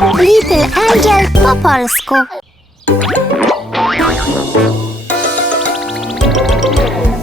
Little Angel po polsku.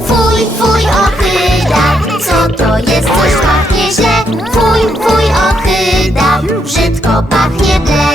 Fuj, fuj, ohyda, co to jest, coś pachnie źle. Fuj, fuj, ohyda, brzydko pachnie ble.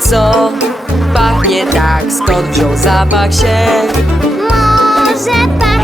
Co pachnie tak, skąd wziął zapach się? Może pachnie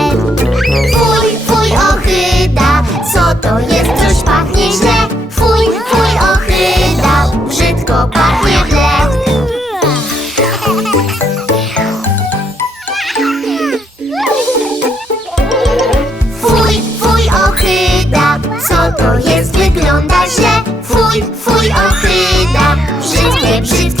лепший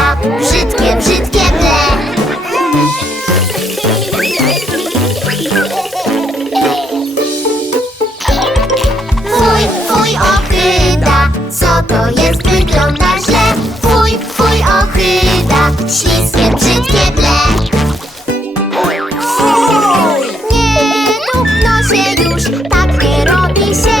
się już, tak nie robi się.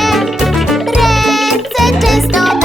Ręce często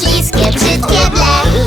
śliskie, brzydkie ble.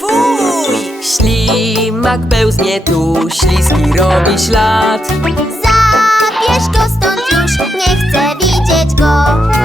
Fuj! Ślimak pełznie tu, śliski robi ślad. Zabierz go stąd już, nie chcę widzieć go.